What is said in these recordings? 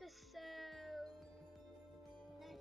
episode 13?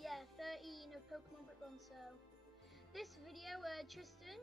Yeah, 13 of Pokemon Brick Bronze. This video, uh, Tristan.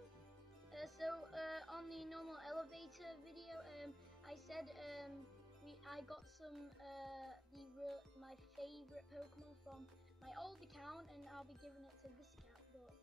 Uh, so uh, on the normal elevator video, um, I said um, we I got some uh, the real, my favorite Pokemon from my old account, and I'll be giving it to this account. But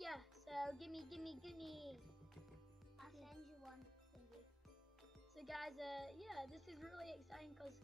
yeah, so gimme, gimme, gimme. I'll send you one. Thank you. So guys, uh, yeah, this is really exciting because,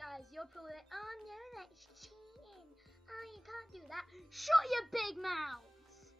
guys, you're probably like, oh no, that's cheating. Oh, you can't do that. Shut your big mouths.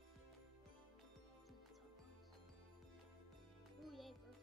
Ooh, yeah, bro.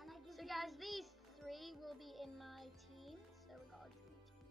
And I So guys, these three will be in my team. So we got a dream team.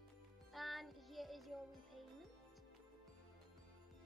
And here is your repayment.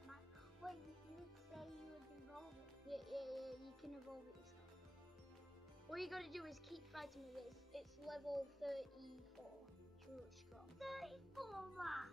my, wait, you would say you would evolve it. Yeah, yeah, yeah, you can evolve it yourself. All you gotta do is keep fighting with it. It's, it's level 34. It's 34 man.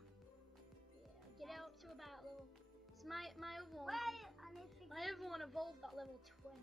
Yeah, get it up to about level. So my my other one, Wait, and if it my other one evolved at level 20.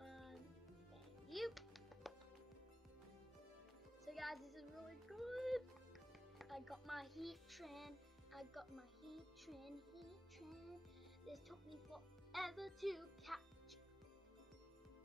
Um, thank you. So guys, this is really good. I got my heat train. I got my heat train, heat train. This took me forever to catch.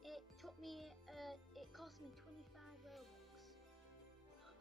It took me, uh, it cost me 25 Robux.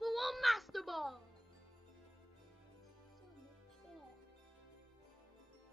For one Master Ball!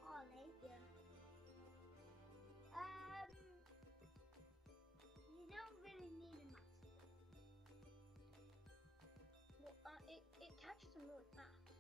Ollie, Yeah. um, you don't really need a master. Well, uh, it, it catches them really fast.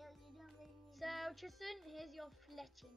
Yeah, you don't really need So, Tristan, here's your Fletchling.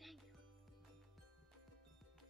Thank you.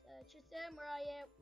So, Tristan, where are you?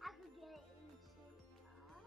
I could get it into, uh,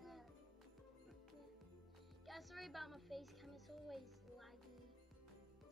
uh, Guys, sorry about my face cam, it's always laggy.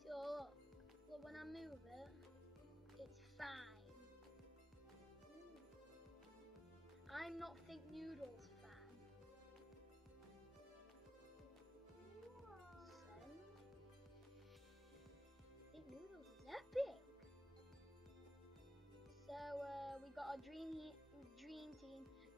So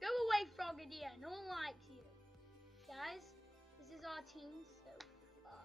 Go away, Frogadier. No one likes you, guys. This is our team so far.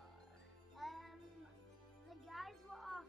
Um, the guys who are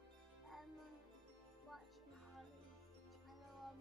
um watching Harley's channel, um,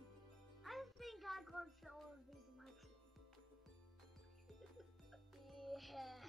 I think I can't fit all of these in my team. Yeah.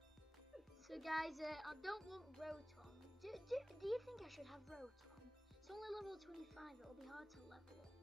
so guys, uh, I don't want Rotom. Do, do, do you think I should have Rotom? It's only level 25. It'll be hard to level it.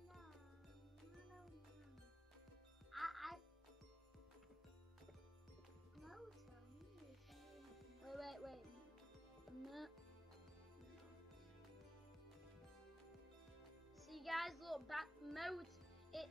You guys back. Mot it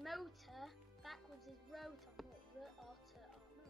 motor backwards is Rotom. Look, rotor. Oh.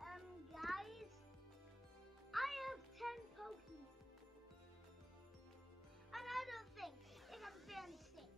Um, guys, I have 10 Pokemon. And I don't think it has barely six.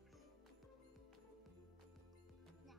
No.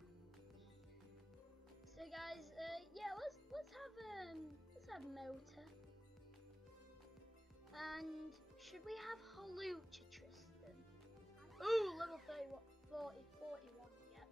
So guys, uh, yeah, let's let's have um let's have motor. And should we have Hawlucha 40, 41, yep.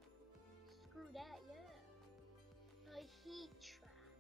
Screw that, yeah. A Heatran.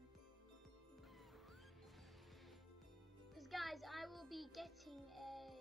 Because guys, I will be getting a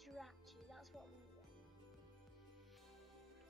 Jirachi, that's what we want.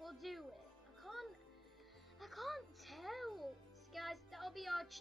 We'll do it. I can't, I can't tell. So guys, that'll be our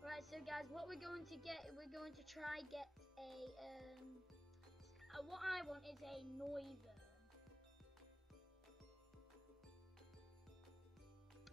Right, so guys, what we're going to get, we're going to try get a, um, uh, what I want is a Noivern.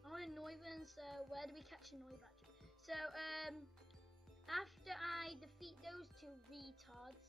I want a Noivern, so where do we catch a Noivern? So, um, after I defeat those two retards,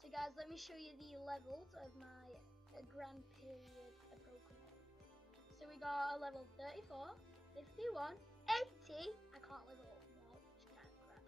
so guys, let me show you the levels of my uh, Grand Period of Pokemon. So we got a level 34, 51, 80, I can't level up crap.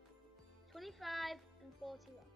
25 and 41.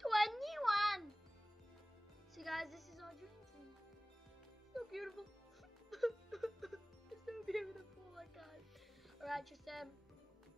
21! So guys, this is our dream team. So beautiful. so beautiful, my God. Alright, Tristan.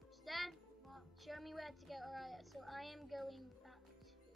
Tristan, What? show me where to go. Alright, so I am going back to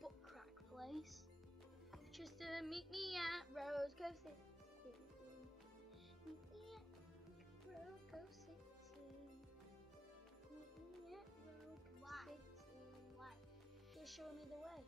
Book Crack Place. Tristan, meet me at Rose Cove You're showing me the way.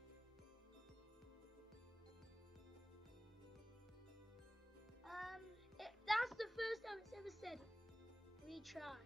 Um, It, that's the first time it's ever said retry.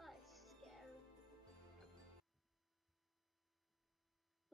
That is scary.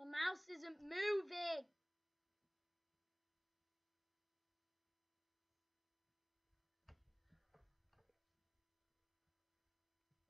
My mouse isn't moving.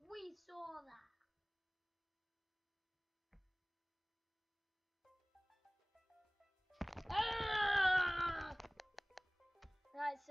we saw that.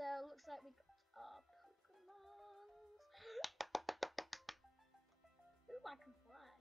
So looks like we got our Pokemons. Ooh, I can fly.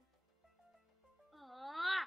Ah!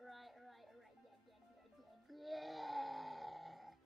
Right, right, right. Yeah, yeah, yeah, yeah, yeah.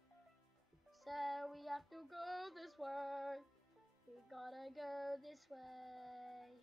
So we have to go this way. We gotta go this way.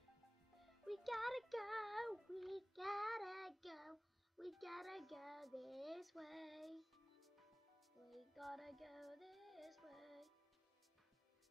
We gotta go, we gotta go, we gotta go this way. We gotta go this way.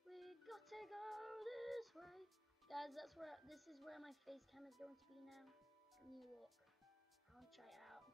We gotta go this way. Guys, that's where this is where my face cam is going to be now. You look? I'll try it out.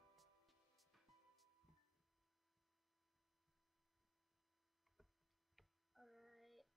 Alright.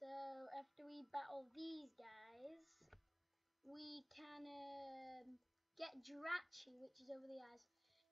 So after we battle these guys, we can um, get Jirachi, which is over the eyes.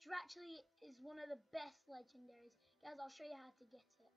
Jirachi is one of the best legendaries. Guys, I'll show you how to get it.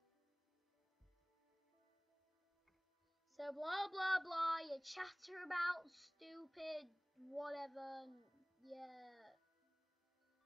So blah blah blah, you chatter about stupid whatever. Yeah.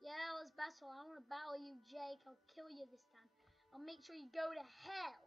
Yeah, let's battle. I want to battle you, Jake. I'll kill you this time. I'll make sure you go to hell.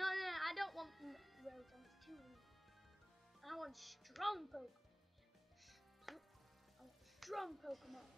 No, no, no, I don't want. It's too weak. I want strong Pokemon. I want strong Pokemon.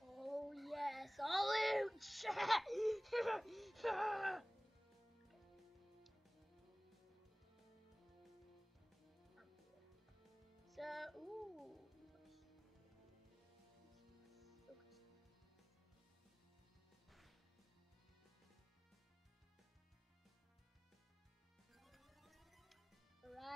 Oh yes, all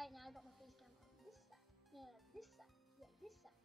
Alright, now I got my face cam on this side. No, this side. Yeah, this side.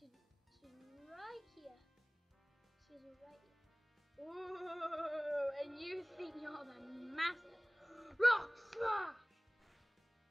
She's, she's right here. She's right here. Ooh, and you think you're the master. Rock smash!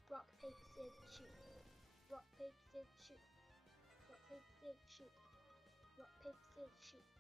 Rock, paper, scissors, shoot. Rock, paper, scissors, shoot. Rock, paper, scissors, shoot. Rock, paper, scissors, shoot.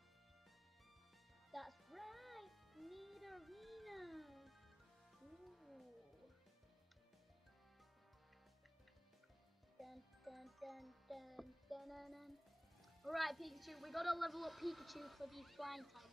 Pikachu. We gotta level up Pikachu for the flying type.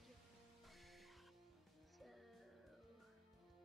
So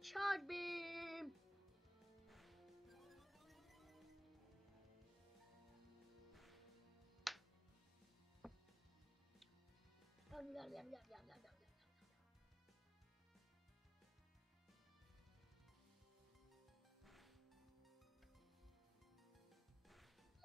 charge beam.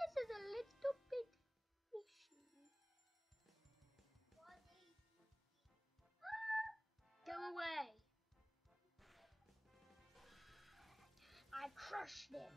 This is a little away. I crushed him.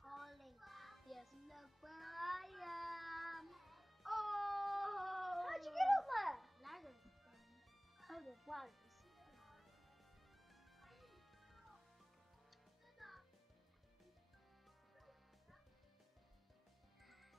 Holly, Yes. look where I am. Oh! How'd you get up there? Oh, the.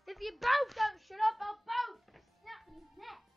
If you both don't shut up, I'll both snap your neck.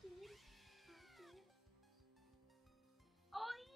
Oh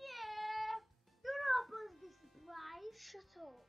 yeah! You're not supposed to be surprised. Shut up.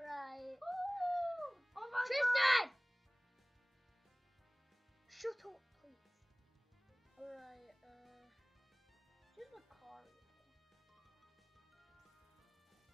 Right. Oh, oh my Tristan! Shut up, please. Alright, uh. Just a car.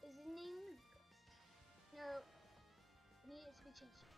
Is his name Lucas? No. It needs to be changed.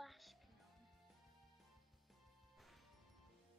Flash cannon.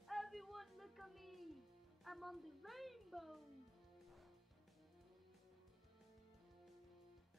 Everyone look at me! I'm on the rainbow!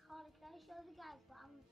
Carly, can I show the guys what I'm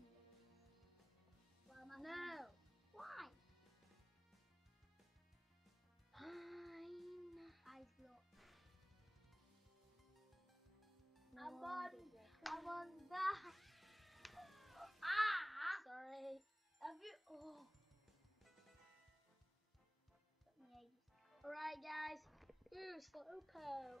Slowpoke.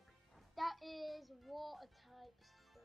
That is water type, so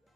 yes.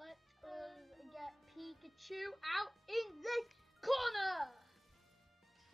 Let us get Pikachu out in this corner.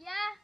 Yeah?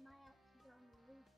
Am I actually on the roof?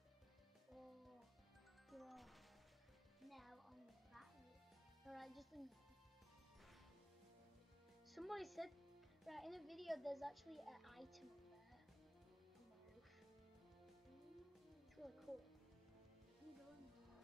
Or you're now on that roof? Alright, just a Somebody said, right, in the video, there's actually an item up there on the roof. It's really cool.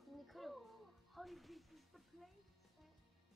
And they could have. Honey, this is the place.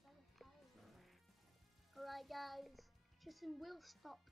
That Alright, guys, Tristan will stop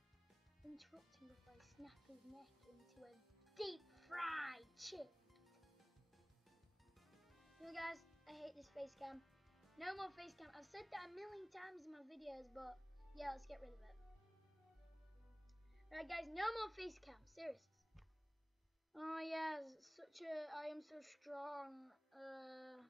interrupting before I snap his neck into a deep fried chip. You guys, I hate this face cam. No more face cam. I've said that a million times in my videos, but yeah, let's get rid of it. Alright, guys, no more face cam. Serious. Oh, yes, such a. I am so strong. Uh.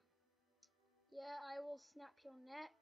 Yeah, I will snap your neck.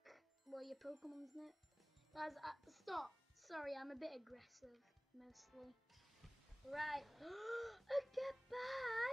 Well, your Pokemon's neck. Guys, uh, stop. Sorry, I'm a bit aggressive, mostly. Right. a goodbye.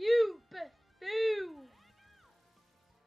You buffoon!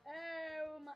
Oh my.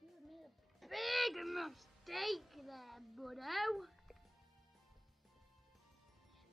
You made a big mistake there, buddo.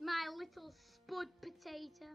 My little spud potato.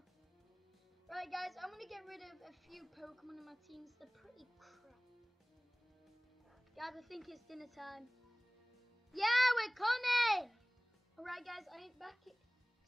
Right, guys, I'm gonna get rid of a few Pokemon in my teams. They're pretty crap. Guys, I think it's dinner time. Yeah, we're coming! Alright, guys, I ain't back.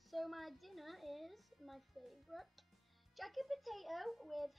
So, my dinner is my favourite jacket potato with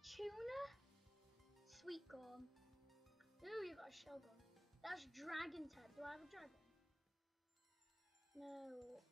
tuna, sweet corn. Ooh, you got a Shelgon. That's dragon type. Do I have a dragon? No.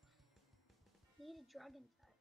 Need a dragon type.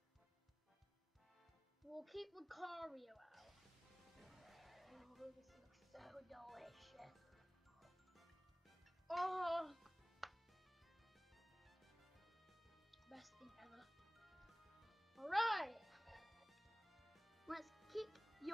We'll keep Lucario out. Oh, this looks so delicious. Oh!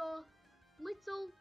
Your little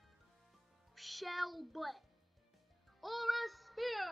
shell butt. Or a spear!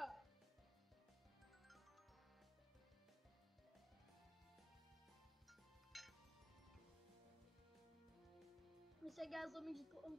One sec, guys, let me just put on.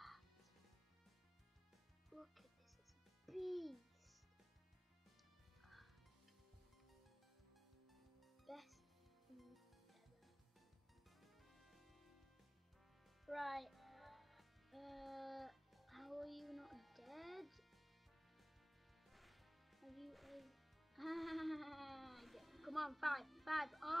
Five, five. Ah!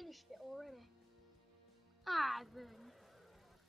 Finished it already. Ah, then.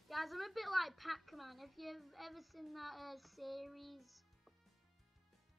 Guys, I'm a bit like Pac-Man. If you've ever seen that uh, series,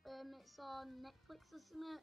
um, it's on Netflix or something.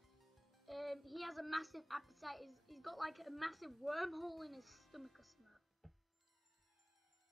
Um, he has a massive appetite. He's, he's got like a massive wormhole in his stomach or something.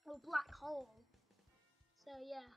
Or black hole. So yeah.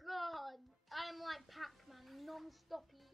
God, I am like Pac-Man, non-stop eating,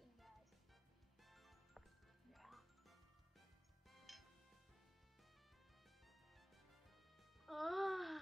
Oh.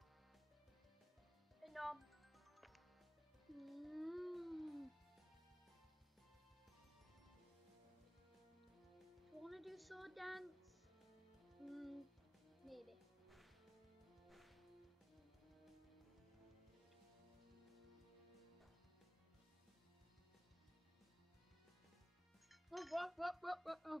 Oh, what, what, oh.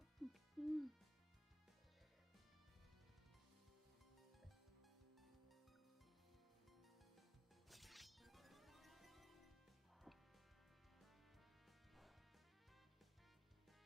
Mm.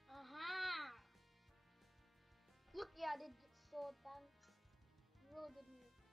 Aha! Look, yeah, I did sword dance. Really good move.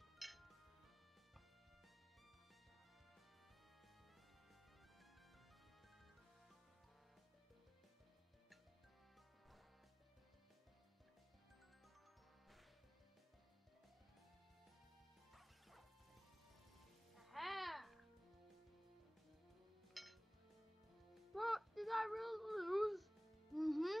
I really lose? Mm-hmm.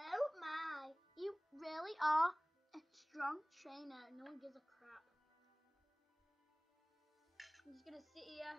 Oh my, you really are a strong trainer. No one gives a crap. I'm just gonna sit here,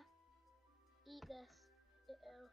eat this. Uh-oh.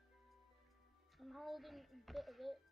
I'm holding a bit of it.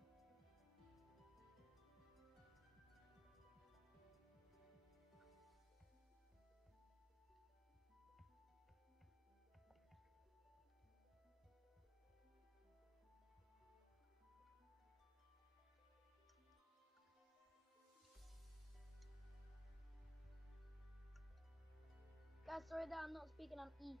Guys, sorry that I'm not speaking, I'm eating.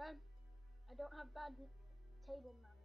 Okay? I don't have bad table manners.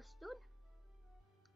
Done.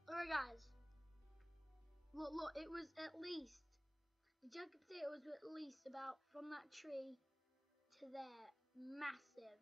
Alright guys. Look, look, it was at least the jacket potato was at least about from that tree to there. Massive.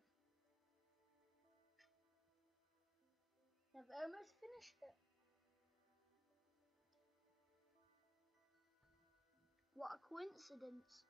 I've almost finished it. What a coincidence.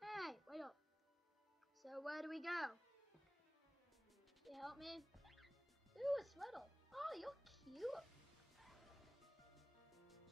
Hey, wait up. So where do we go? Can you help me? Ooh, a sweater. Oh, you're cute.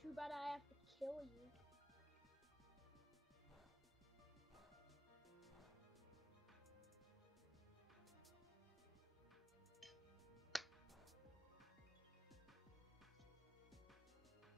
Too bad I have to kill you.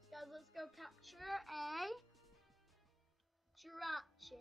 Guys, let's go capture a Jirachi.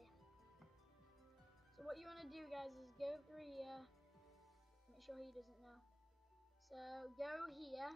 So what you want to do, guys, is go through here. Make sure he doesn't know. So go here.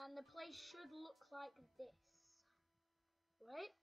And the place should look like this. Right?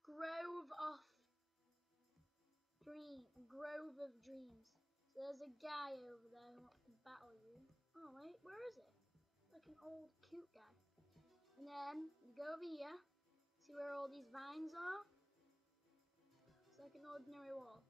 Grove of Dream Grove of Dreams. So there's a guy over there who wants to battle you. Oh wait, where is it? Like an old cute guy. And then you go over here. See where all these vines are? It's like an ordinary wall.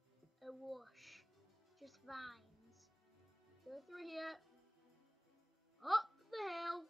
A whoosh. Just vines. Go through here. Up the hill.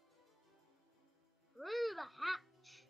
Through the hatch.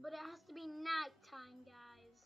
But it has to be nighttime, guys.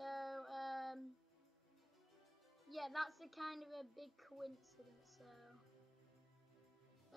So, um, yeah, that's a kind of a big coincidence. So,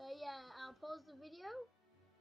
uh, yeah, I'll pause the video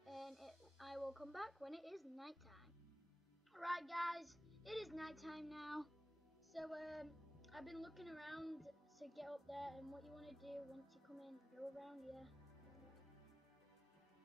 and it, I will come back when it is nighttime. Alright guys, it is nighttime now. So um, I've been looking around to get up there and what you want to do once you come in, go around here.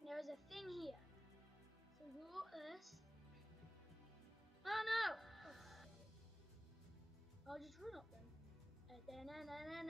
There is a thing here. So look at this. Oh no! I'll just run up them. Then, uh, and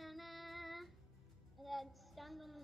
then stand on the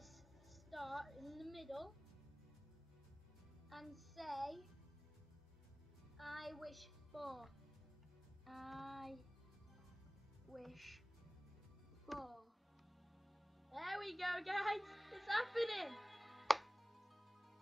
start in the middle and say, I wish for. I wish for. There we go, guys. It's happening.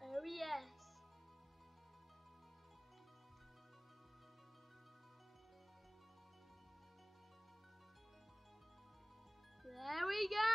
Oh, yes. There we go.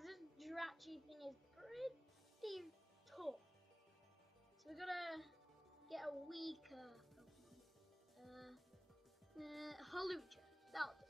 Guys, this Jirachi thing is pretty tough. So we're gonna get a weaker. Uh, uh, Hawlucha. That'll do.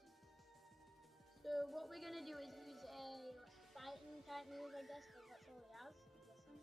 So what we're gonna do is use a fighting type move, I guess, because that's all he has. I'm guessing.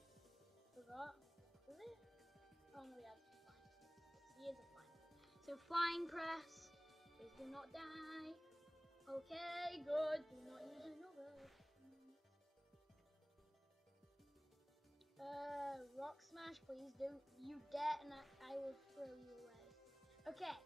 Forgot. Was it? Oh no, he has flying. He is a flying. So flying press. Please do not die. Okay, good. Do not use another. Uh, rock smash, please don't you dare, and I, I will throw you away. Okay.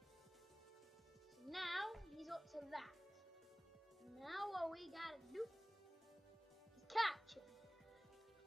So now he's up to that. Now what we gotta do is catch him.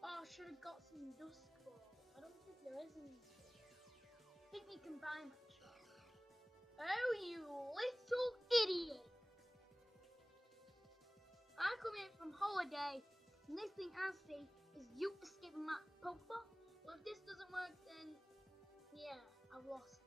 Oh, I should have got some dusk ball. I don't think there is any. I think we can buy much. Oh, you little idiot! I come in from holiday, and this thing I see is you escaping my Pokeball. Well, if this doesn't work, then yeah, I've lost.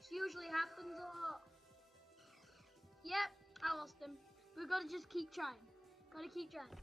This usually happens a lot. Yep, I lost him. We've got to just keep trying. Got to keep trying.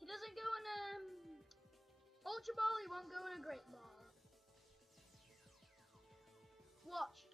He doesn't go in um Ultra Ball. He won't go in a Great Ball. Watch.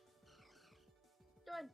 Done.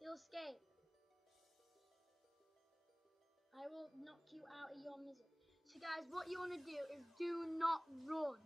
He'll escape. I will knock you out of your misery. So guys, what you want to do is do not run.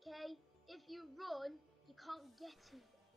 Okay? If you run, you can't get anything.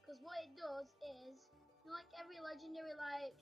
Because what it does is, you know, like every legendary, like,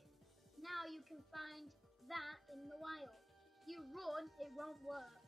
now you can find that in the wild. You run, it won't work.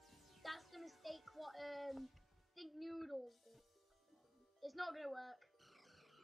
That's the mistake what um ThinkNoodles did. It's not gonna work.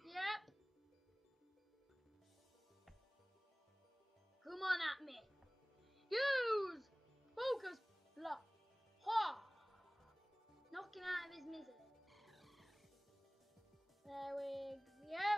Yep. Come on at me. Use focus block. Ha! Knock him out of his misery. There we go.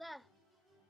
There.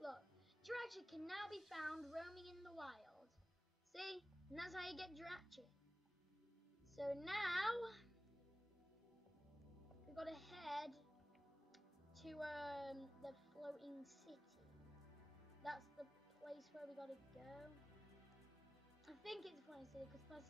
Look. Jirachi can now be found roaming in the wild. See? And that's how you get Jirachi. So now we've got to head to um, the floating city. That's the where we gotta go. I think it's a floating city because my,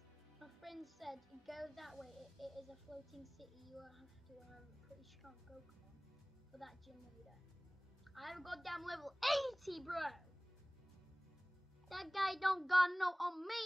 my friend said go that way. It, it is a floating city. You have to have a pretty strong Pokemon for that gym leader. I have a goddamn level 80, bro. That guy don't got no on me.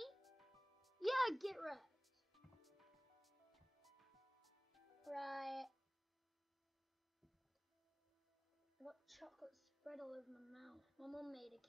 Yeah, get ready. Right. I got chocolate spread all over my mouth. My mum made a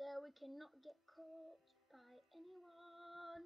So we cannot get caught by anyone.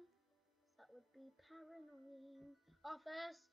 That would be paranoid. Off first.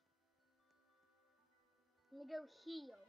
Let me go heal.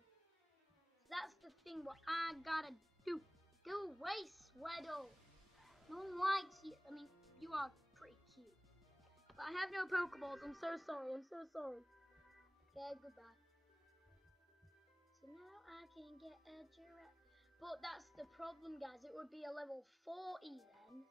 That's the thing what I gotta do. Go away, Sewaddle. No one likes you. I mean, you are pretty cute. But I have no Pokeballs. I'm so sorry. I'm so sorry. Okay, goodbye. So now I can get a giraffe. But that's the problem, guys. It would be a level 40 then.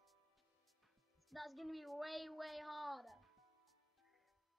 So that's going to be way, way harder.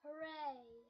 Hooray.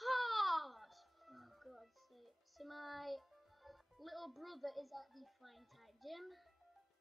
Hard! Oh, God's sake. So my little brother is at the flying type gym.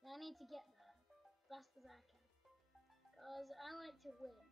And I need to get there as fast as I can. Because I like to win.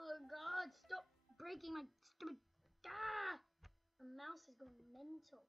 Oh god, stop breaking my stupid... Ah! My mouse is going mental.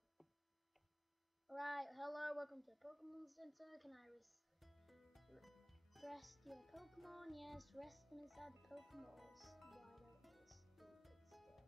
Alright, hello, welcome to the Pokemon Center. Can I rest, rest your Pokemon? Yes, rest them inside the Pokeballs. Why don't they stupid still?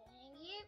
Thank you.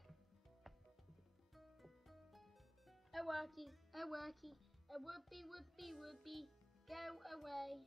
A worky, a worky, a whoopee whoopee whoopee. Go away.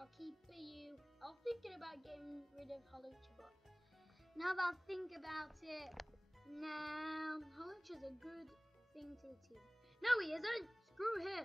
I'll keep you. I was thinking about getting rid of Hawlucha, but now that I think about it, now Hawlucha's a good thing to the team. No, he isn't. Screw him.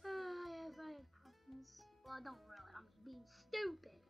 oh, I have, I have problems. Well, I don't really. I'm just being stupid.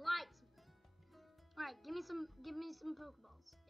Likes me. All right, give me some. Give me some Pokeballs. Yes.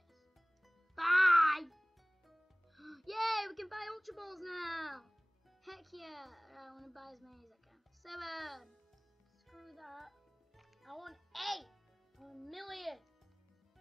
Bye. Yay! We can buy Ultra Balls now. Heck yeah! I want to buy as many as I can. Seven! Screw that. I want eight! I want a million!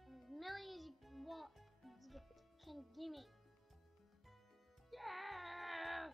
As many as you want, you can give me. Yeah!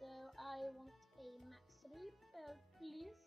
So I want a max belt, uh, please.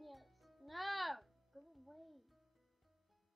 Yes. No! Go away.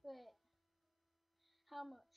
Wait. How much?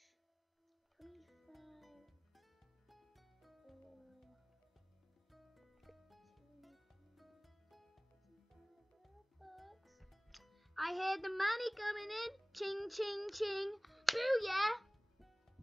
I heard the money coming in. Ching, ching, ching. Booyah!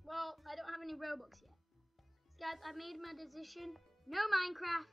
Well, I don't have any Robux yet. So guys, I made my decision. No Minecraft.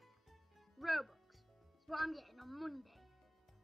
Robux. That's what I'm getting on Monday.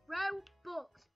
Robux.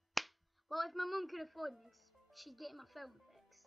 Well, if my mum could afford me, she's getting my phone fixed.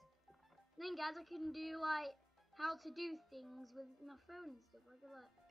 then, guys, I can do, like, how to do things with my phone and stuff. Like that.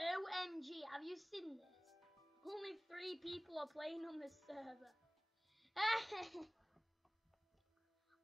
OMG, have you seen this? Only three people are playing on this server.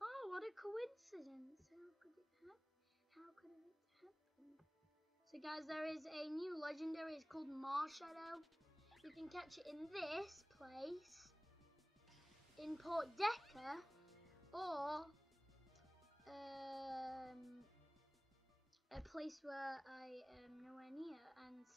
oh, what a coincidence. How could it happen? How could it happen? So guys, there is a new legendary. It's called Marshadow. You can catch it in this place, in Port Decca, or um, a place where I am nowhere near,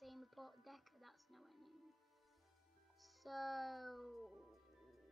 same with Port Decca, that's nowhere. So,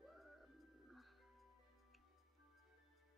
um,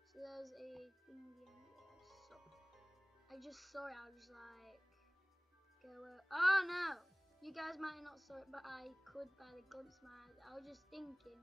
so there's a thing there. So, I just saw it, I was like, go, uh, oh no! You guys might not saw it, but I could by the glimpse of my eyes. I was just thinking,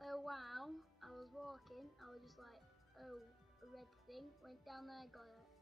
oh wow, I was walking, I was just like, oh, a red thing, went down there, got it.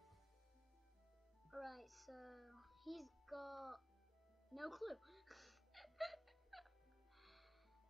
Alright, so he's got no clue.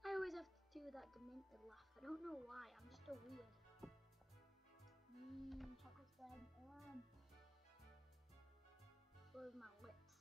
I always have to do that demented laugh. I don't know why, I'm just a weird. Mmm, chocolate spread. Um, close my lips.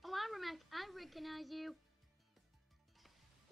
Oh, I, rem- I recognize you.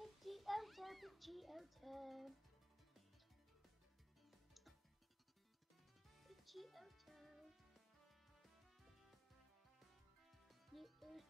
Pidgeotto, Pidgeotto. Pidgeotto.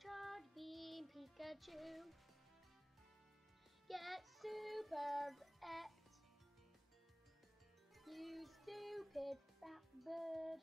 Charge Beam Pikachu. Get Super X. You stupid fat bird.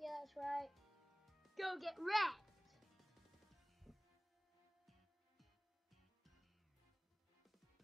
Yeah, that's right. Go get wrecked.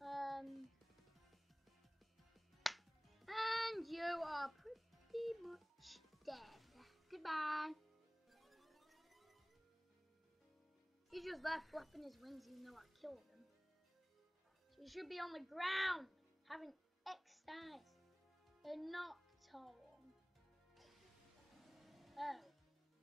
Um, and you are pretty much dead. Goodbye. He's just there flapping his wings even though I killed him. So he should be on the ground having exercise. Oh, A noctowl. Oh,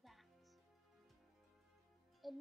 that. A.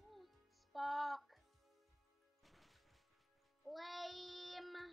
Oh, Spark. Lame.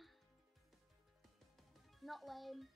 Not lame.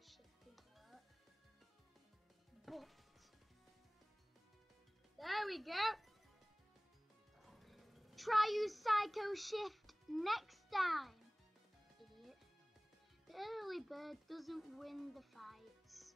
Psycho shifting work. But there we go. Try use psycho shift next time. Idiot. The early bird doesn't win the fights.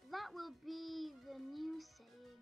That will be the new saying.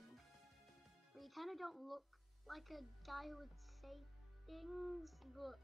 But you kind of don't look like a guy who would say things, but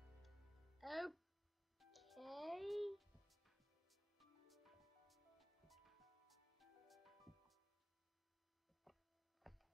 okay.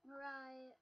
Right.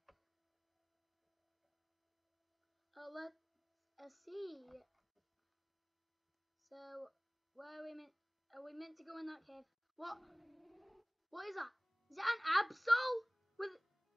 Uh, let's uh, see. So, where are we meant? Are we meant to go in that cave? What? What is that? Is that an Absol? With,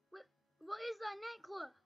with, what is that necklace?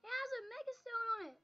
It has a Megastone on it.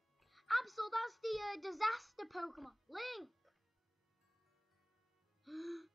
Absol, that's the uh, disaster Pokemon. Link. and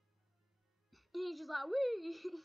he's just like, wee.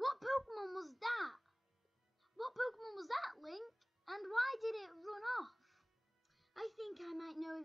what Pokemon was that? What Pokemon was that, Link? And why did it run off? I think I might know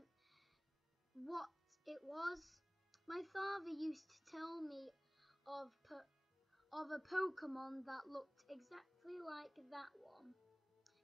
what it was. My father used to tell me of of a Pokemon that looked exactly like that one.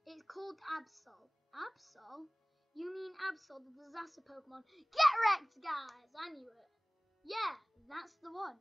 It's called Absol. Absol? You mean Absol, the disaster Pokemon? Get wrecked, guys! I knew it. Yeah, that's the one.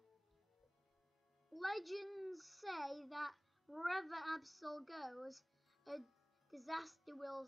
Legends say that wherever Absol goes, a disaster will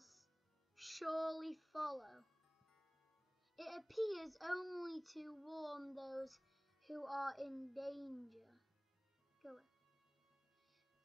surely follow. It appears only to warn those who are in danger. Go away.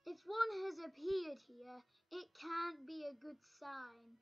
If one has appeared here, it can't be a good sign.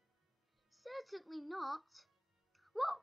Certainly not. What?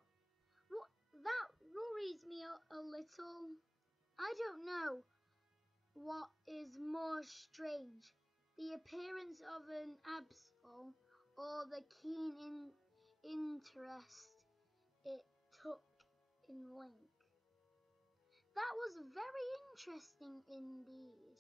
What? That worries me a, little. I don't know what is more strange, the appearance of an Absol or the keen in, interest it took in Link. That was very interesting indeed.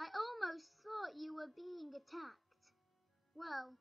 I almost thought you were being attacked. Well,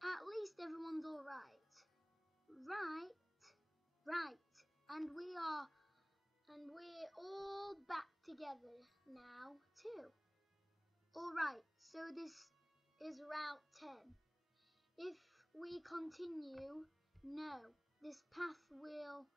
at least everyone's alright. Right, right, and we are, and we're all back together now, too. Alright, so this is Route 10. If we continue, no, this path will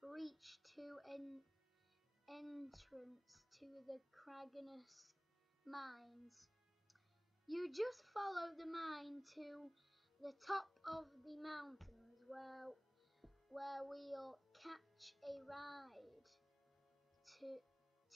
reach to an entrance to the Cragonos mines. You just follow the mine to the top of the mountains where where we'll catch a ride to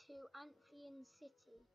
to Anthian City.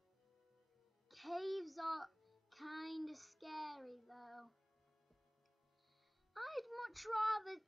Caves are kinda scary though. I'd much rather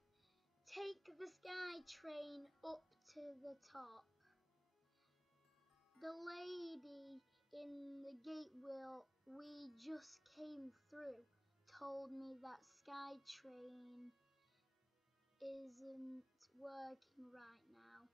take the sky train up to the top. The lady in the gate will we just came through told me that sky train isn't working right now.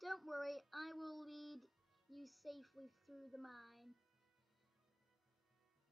Don't worry, I will lead you safely through the mine.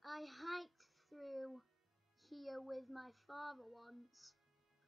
I hiked through here with my father once.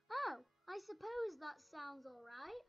Oh, I suppose that sounds alright.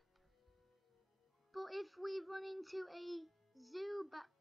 But if we run into a zoo run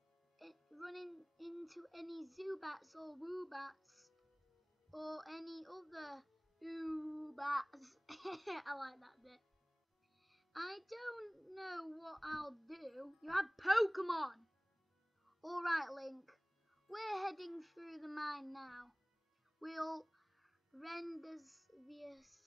in, into any Zubats or Woobats, or any other Oobats, I like that bit. I don't know what I'll do. You have Pokemon! Alright, Link. We're heading through the mine now. We'll Rendesvius.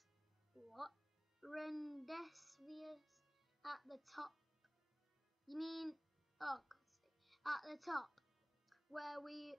What? Rendesvius at the top. You mean, oh, at the top, where we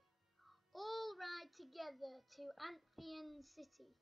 all ride together to Anthian City.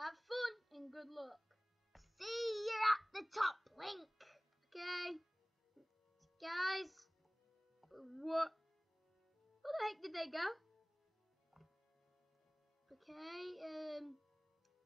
Have fun and good luck. See you at the top, Link. Okay, guys. What? Where the heck did they go? Okay, um,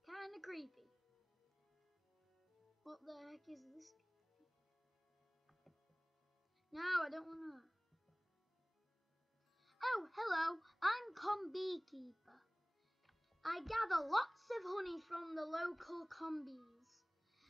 kind of creepy. What the heck is this? No, I don't want to. Oh, hello, I'm Com Beekeeper. I gather lots of honey from the local combees.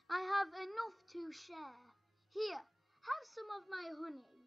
I have enough to share. Here, have some of my honey.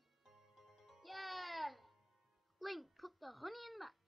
Yeah! Link, put the honey in the bag.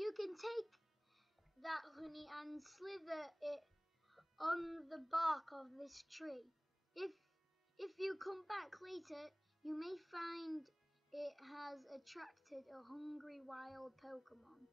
You can take that honey and slither it on the bark of this tree. If if you come back later, you may find it has attracted a hungry wild Pokemon.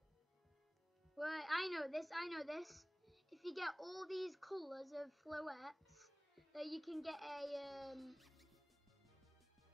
Wait, I know this, I know this. If you get all these colours of floettes, uh, you can get a um,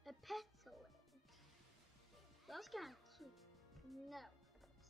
a petal. That's kind of cute. No.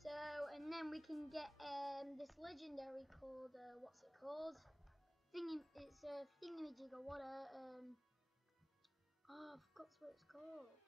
So, and then we can get um, this legendary called, uh, what's it called? Thingy, it's a thingamajig or what a, um, oh, I forgot what it's called.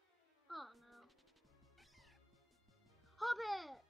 Oh no. Hobbit!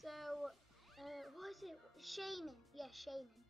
So, uh, what is it? Shaymin. Yeah, Shaymin.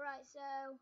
Right, so,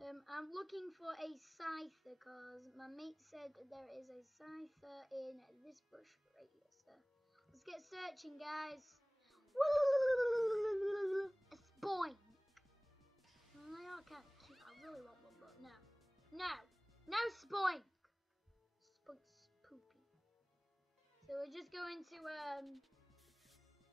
um, I'm looking for a Scyther because my mate said there is a Scyther in this bush right here. So, let's get searching, guys. A spoink. Are kind of cute. I really want one, but no. No. No spoink. Spoink's poopy. So we're just going to, um...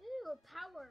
Ooh, power.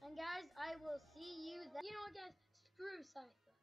And guys, I will see you then. You know what, guys? Screw Scyther.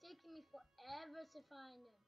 Taking me forever to find him.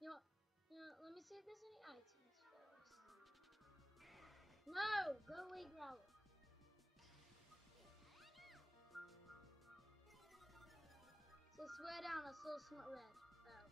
You know? You know, let me see if there's any items first. No! Go away, Growler. So swear down, I saw something red. Oh.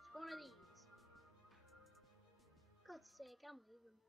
It's one of these. God's sake, I'm leaving.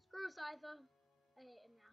Screw Scyther. I hate him now.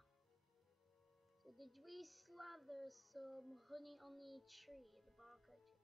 So did we slather some honey on the tree, the the tree?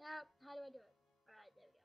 Now, how do I do it? Alright, there we go.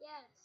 Yes.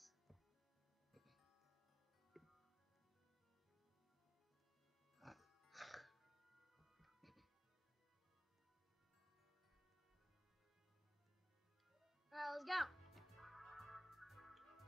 Go.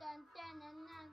Dun, dun, dun, dun.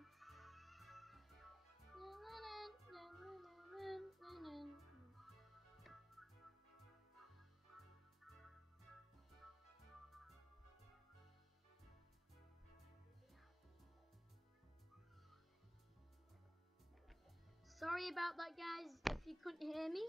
Sorry about that, guys, if you couldn't hear me.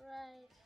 Right.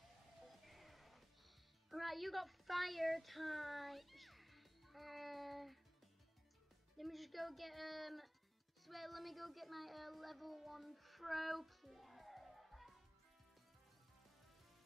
Alright, you got fire type. Uh, let me just go get, um, swear, let me go get my uh, level 1 pro key.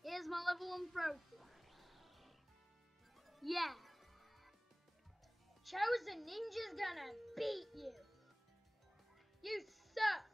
Here's my level 1 pro key. Yeah. Chosen Ninja's gonna beat you. You suck.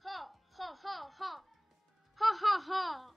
Ha ha ha. Ha ha ha. Ha.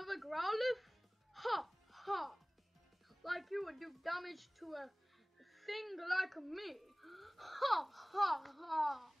Another Growlithe? Ha ha. Like you would do damage to a thing like me. Ha ha ha.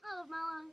I love my life.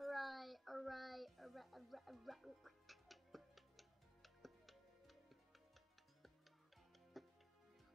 Alright, alright, alright, alright, alright.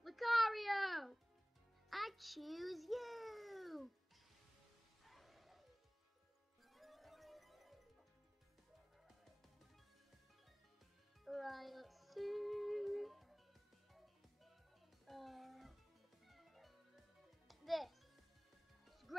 Lucario! I choose you!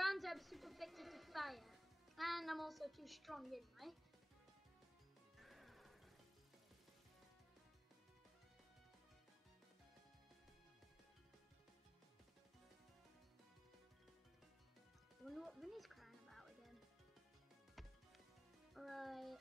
ground I'm super effective to fire. And I'm also too strong anyway. I wonder what Vinny's crying about again. Right,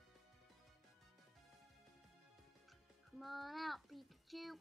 Come on out, Pikachu.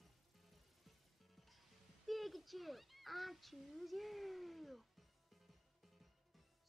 Pikachu, I choose you.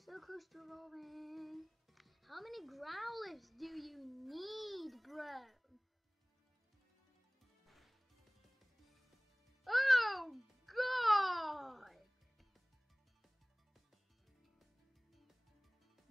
So close to evolving. How many Growlithes do you need, bro? Oh, God!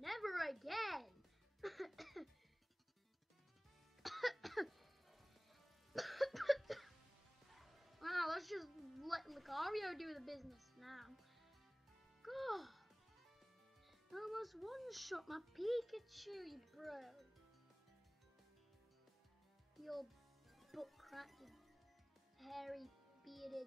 Never again! wow, let's just let Lucario do the business now. God! Almost one-shot my Pikachu, you bro. Your butt crack, you hairy, bearded,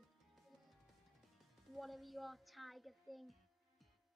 whatever you are, tiger thing.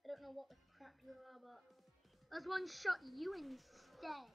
I don't know what the crap you are, but let's one-shot you instead.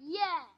Yeah!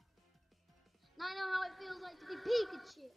Now I know how it feels like to be Pikachu.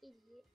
Idiot.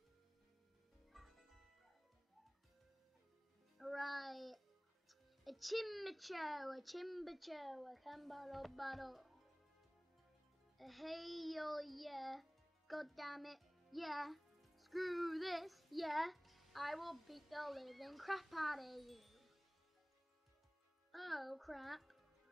Alright. A Chimmacho, a Chimbacho, a Cambaro Baro. A Hail, oh, yeah. God damn it, yeah. Screw this, yeah. I will beat the living crap out of you. Oh crap.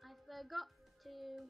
I forgot to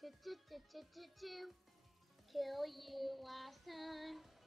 to to to to to, to kill you last time.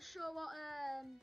Sure what um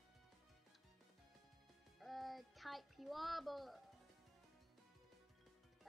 uh type you are, but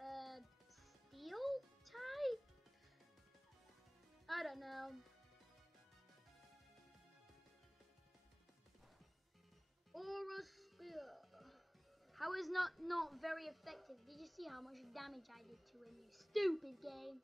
uh steel type? I don't know. Aura Sphere. How is not not very effective? Did you see how much damage I did to him, you stupid game?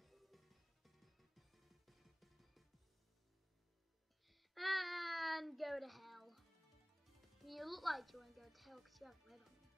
And go to hell. I mean, you look like you want to go to hell because you have red on you.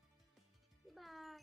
Goodbye.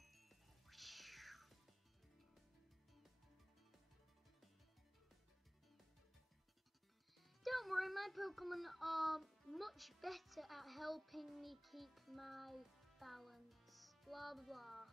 Don't worry, my Pokemon are much better at helping me keep my balance. Blah blah blah.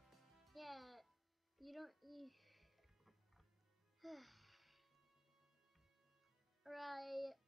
Yeah, you don't. You... right.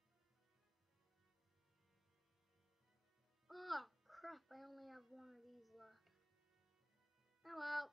Oh well.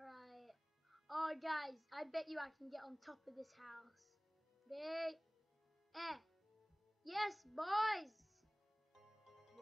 Right. Oh, guys, I bet you I can get on top of this house. They, eh, yes, boys.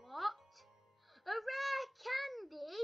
What? A rare candy?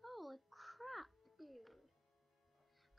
Holy crap, dude.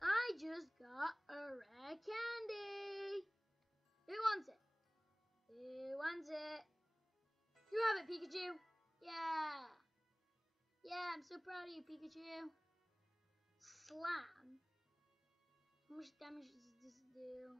I just got a rare candy. Who wants it? Who wants it? You have it, Pikachu. Yeah. Yeah, I'm so proud of you, Pikachu slam. How much damage does this do?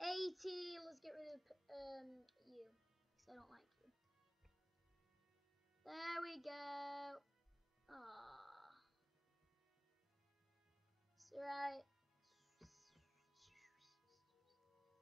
80. Let's get rid of um you, because I don't like you. There we go. Ah. It's right.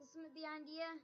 Is something behind here?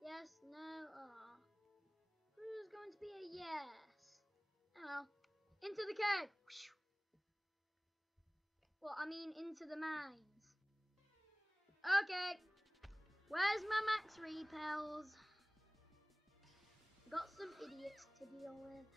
Yes, no, ah. Who's going to be a yes? Oh, into the cave. Well, I mean into the mines. Okay. Where's my max repels? Got some idiots to deal with.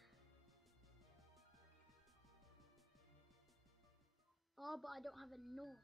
Oh, but I don't have enough.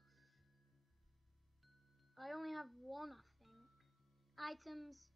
I only have one, I think. Items.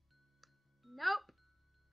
Nope.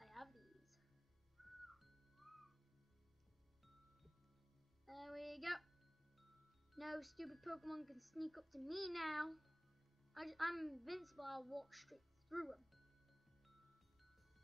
I have these. There we go. No stupid Pokemon can sneak up to me now. I am invincible. I'll walk straight through them.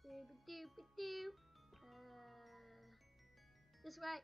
Dooba dooba doo. Uh, this way.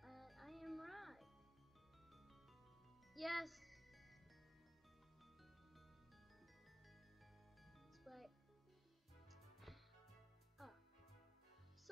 Uh, I am right. Yes.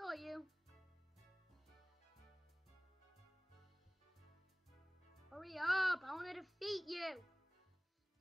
saw you. Hurry up, I want to defeat you.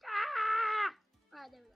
Ah! Alright, there we go.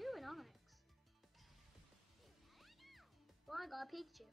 Ooh, an Onix. Well, I got a Pikachu.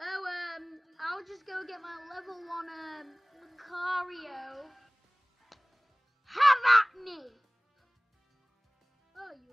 Oh, um, I'll just go get my level one, um, Lucario. Have at me! Oh, you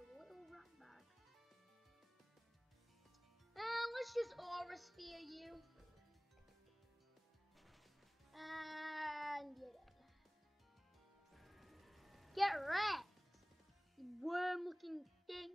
let's just aura sphere you. And you're dead. Get wrecked! You worm looking thing.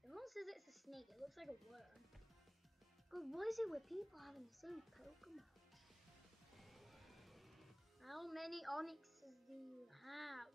Everyone says it's a snake, it looks like a worm. But what is it with people having the same Pokemon? How many Onixes do you have?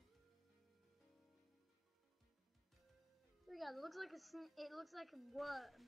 My god, it looks like a it looks like a worm.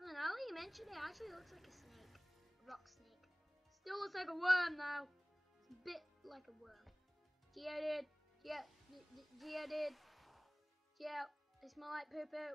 Oh, now that you mention it, it actually looks like a snake. A rock snake. Still looks like a worm though. It's a bit like a worm. Geodude. Geo, Geodude. Geo, they smell like poo poo.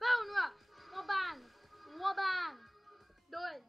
Bone rush. Wabang. Wabang. Done.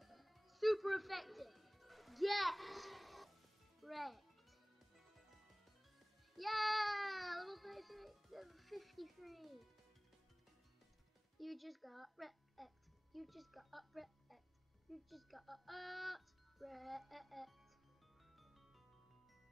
Super effective. Get wrecked. Yeah, level 36, level 53. You just got wrecked. You just got wrecked. You just got wrecked.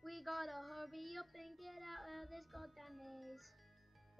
We gotta hurry up and get out of this goddamn maze.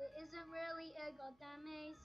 It isn't really a goddamn maze.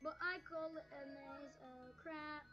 But I call it a maze. Oh crap.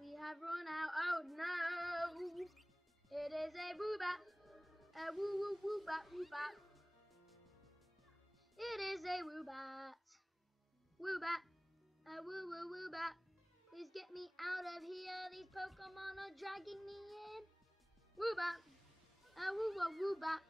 We have run out. Oh no! It is a woobat. A woo woo woobat woobat. It is a woobat. Woobat. A woo woo woobat. Please get me out of here. These Pokemon are dragging me in. Woobat. A woo woo woobat.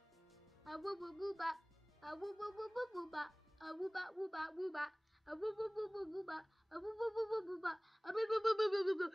A woo woo woobat. A woo woo woo woo woobat. A woobat woobat woobat. A woo woo woo woo woobat. A woo woo woo woo woobat. A woo woo woo woo woo woo.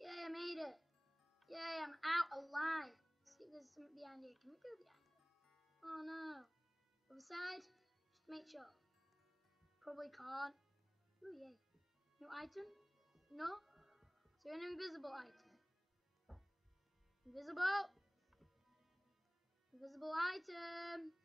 Yay, I made it. Yay, I'm out alive. See if there's something behind here. Can we go behind here? Oh no. Other side? Just make sure. Probably can't. Oh yay. No item? No? So an invisible item. Invisible. Invisible item.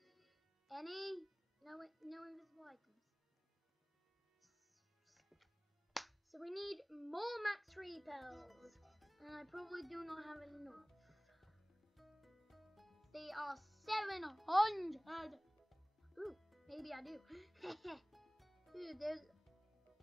Any? No, no invisible items. So we need more max repels. And I probably do not have enough. They are 700. Maybe I do. Ooh, there's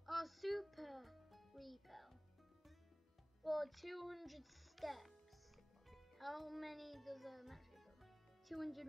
a super repel for 200 steps. How many does a max repel? 250.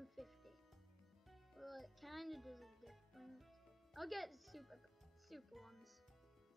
Well, it kind of does a difference. I'll get super super ones.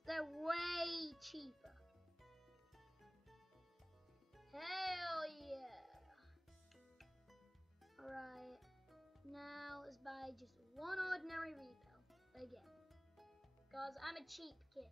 They're way cheaper. Hell yeah! Alright, now buy just one ordinary repel again. Because I'm a cheap kid.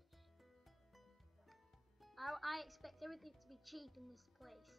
I, I expect everything to be cheap in this place.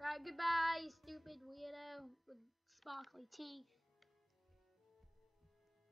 Right, goodbye, stupid weirdo with sparkly teeth.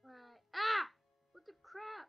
Right. Ah! What the crap?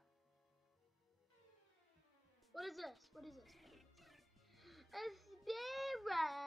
What is this? What is this? A sparrow!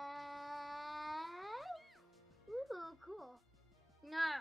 Ooh, cool. No,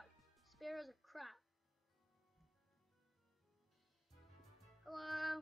sparrows are crap. Hello?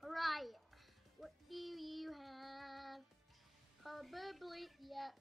Right. What do you have? Probably, yeah,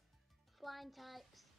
flying types.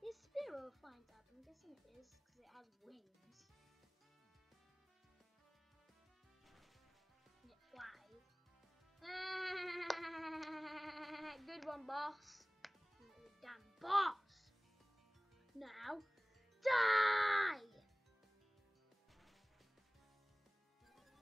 Is Sparrow a flying type? I'm guessing it is because it has wings. One, boss. You damn boss. Now, die!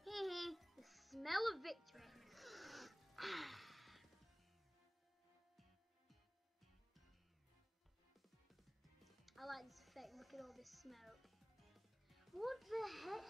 Hehe, the smell of victory. I like this effect. Look at all this smoke. What the heck?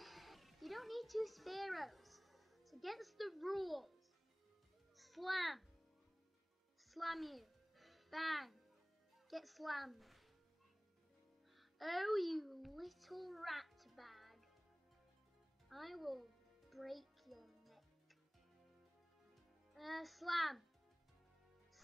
You don't need two sparrows. It's against the rules. Slam. Slam you. Bang. Get slammed. Oh, you little rat bag. I will break your neck. Uh, slam.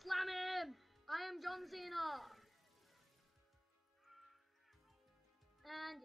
Slam him. I am John Cena. And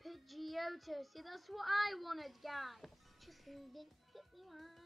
Pidgeotto. See, that's what I wanted, guys. Just didn't get me one.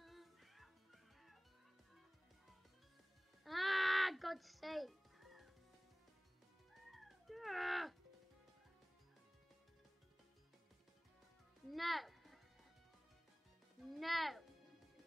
Ah, God's sake. Ah. No. No.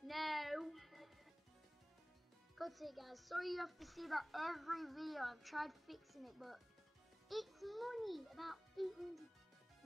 No. God's sake, guys. Sorry you have to see that every video. I've tried fixing it, but it's money. About 800.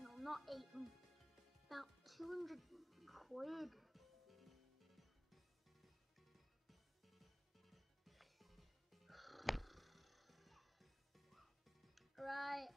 No, not 800. About 200 quid. Right.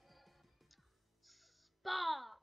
Spark.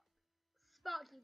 Sparky.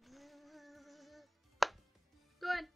Done.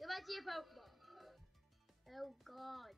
Go back to your Pokemon. Oh God.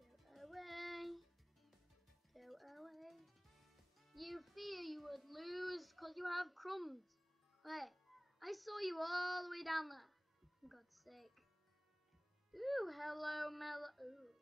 Go away. Go away. You fear you would lose because you have crumbs. Wait, I saw you all the way down there. For God's sake. Ooh, hello, Mellow. Ooh.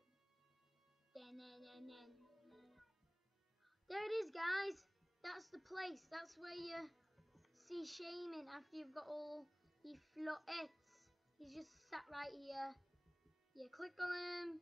There it is, guys. That's the place. That's where you see Shaymin after you've got all the floettes. He's just sat right here. You click on him.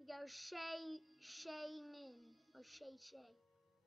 You go Shay Shaymin or Shay Shay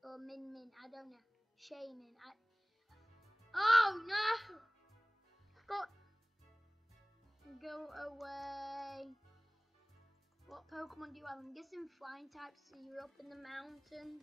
or Min Min. I don't know. Shaymin. I. Oh no! Got. Go away. What Pokemon do you have? I'm guessing flying types, so you're up in the mountain.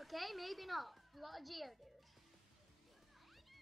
Okay, maybe not. A lot of Geodude.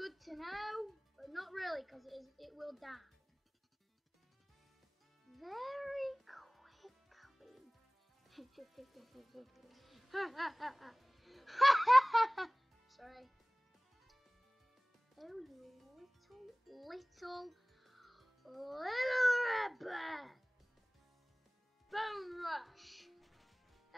Good to know, but not really, because it, will die. Very quickly. Sorry. Oh, you little Little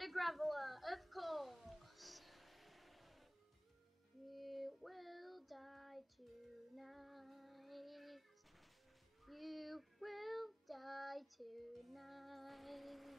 And Graveler, of course. You will die tonight. You will die tonight.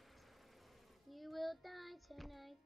You will die tonight.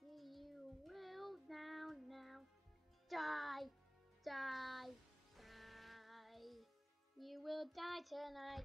You will now, now. Die, die, die. You will die tonight.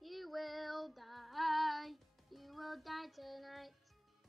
You will die. You will die tonight.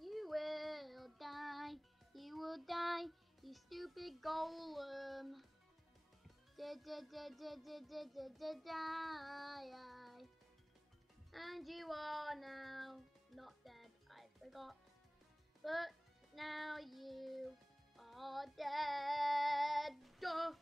You will die. You will die. You stupid golem. Die. And you are now not dead. I forgot. But now you are dead. Duh.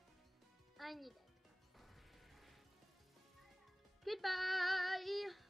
And you're dead. Goodbye.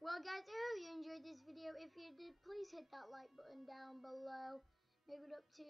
Well guys, I hope you enjoyed this video. If you did, please hit that like button down below. Make it up to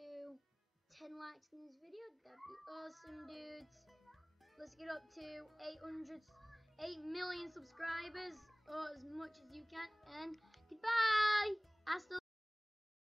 10 likes in this video. That'd be awesome, dudes. Let's get up to 800, 8 million subscribers, or as much as you can. And goodbye! Hasta